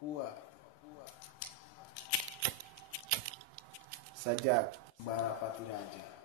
Papua. Sajak Barapati Raja.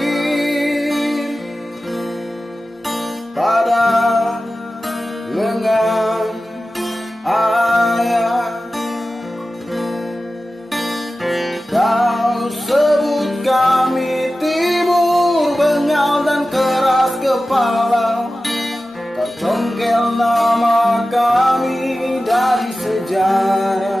penjara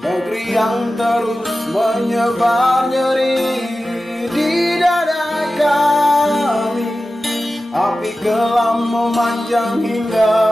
Negeri yang terus menyebar nyeri di dada kami. Api kelam memanjang hingga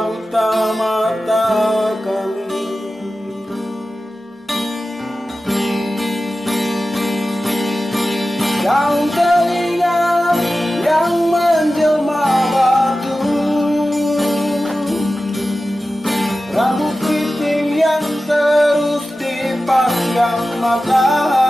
my life.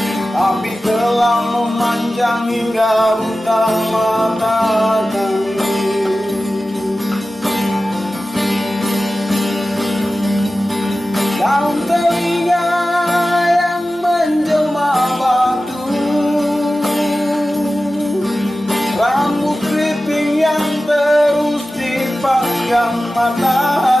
ang mata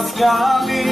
Maskali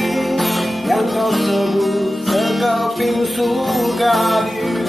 Yang kau sebut Sekau pintu surga diri